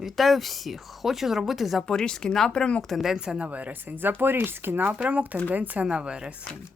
Вітаю всіх! Хочу зробити запорізький напрямок, тенденція на вересень. Запорізький напрямок, тенденція на вересень.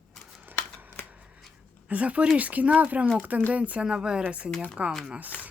Запорізький напрямок, тенденція на вересень. Яка у нас?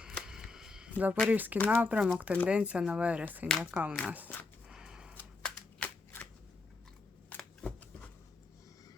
Запорізький напрямок, тенденція на вересень. Яка у нас?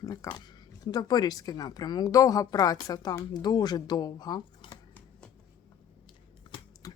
Яка? Запорізький напрямок. Довга праця там, дуже довга.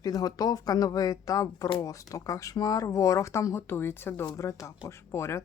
Підготовка, новий етап, просто кошмар. Ворог там готується добре також поряд.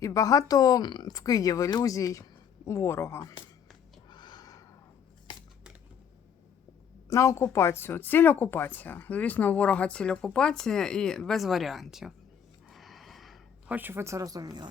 І багато в Києві ілюзій у ворога. На окупацію. Ціль окупація. Звісно, у ворога ціль окупація і без варіантів. Хочу, щоб ви це розуміли.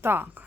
Так.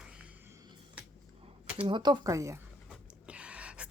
Підготовка є.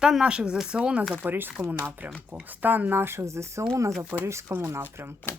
Стан наших ЗСУ на Запорізькому напрямку. Стан наших ЗСУ на Запорізькому напрямку.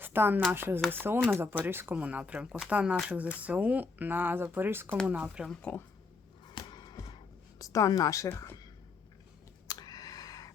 Стан наших ЗСУ на Запорізькому напрямку. Стан наших ЗСУ на Запорізькому напрямку. Стан наших.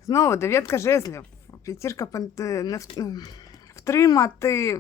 Знову дев'ятка жезлів. П'ятірка не втримати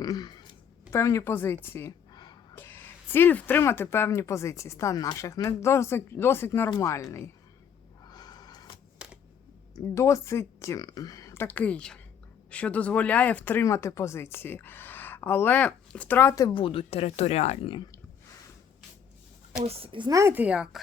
певні позиції. Ціль втримати певні позиції. Стан наших. Не досить, досить нормальний досить такий, що дозволяє втримати позиції. Але втрати будуть територіальні. Ось, знаєте як?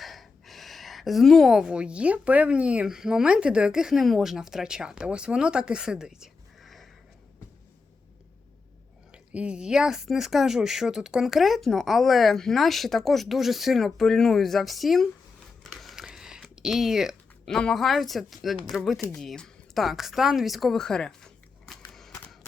Знову є певні моменти, до яких не можна втрачати. Ось воно так і сидить. Я не скажу, що тут конкретно, але наші також дуже сильно пильнують за всім. І намагаються робити дії. Так, стан військових РФ.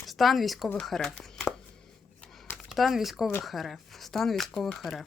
Стан військових РФ. Стан військових РФ. Стан військових РФ.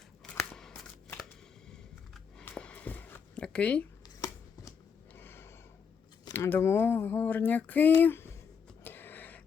Який? Домоговорняки.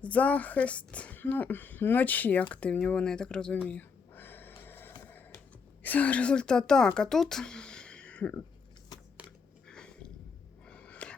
Захист. Ну, вночі активні вони, я так розумію. Результат. Так, а тут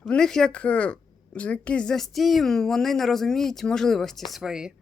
в них як е, якийсь застій, вони не розуміють можливості свої.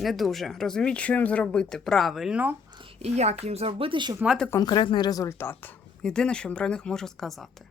Не дуже. Розуміють, що їм зробити правильно і як їм зробити, щоб мати конкретний результат. Єдине, що про них можу сказати.